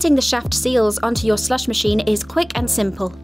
Fitting the shaft seals onto your slush machine is quick and simple.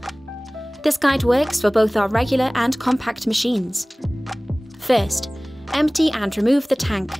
This guide works for both our regular and compact machines. First, empty and remove the tank.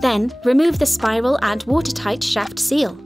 Then, remove the spiral and watertight shaft seal.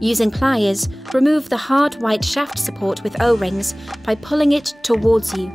Using pliers, remove the hard white shaft support with O-rings by pulling it towards you.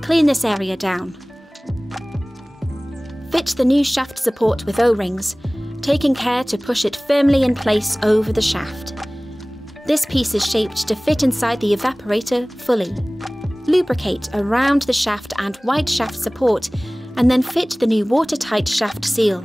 Clean this area down. Fit the new shaft support with O-rings, taking care to push it firmly in place over the shaft. This piece is shaped to fit inside the evaporator fully. Lubricate around the shaft and white shaft support and then fit the new watertight shaft seal.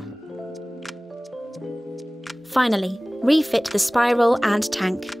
Finally, refit the spiral and tank.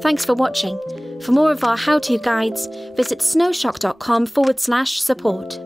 Thanks for watching. For more of our how-to guides, visit snowshock.com forward slash support.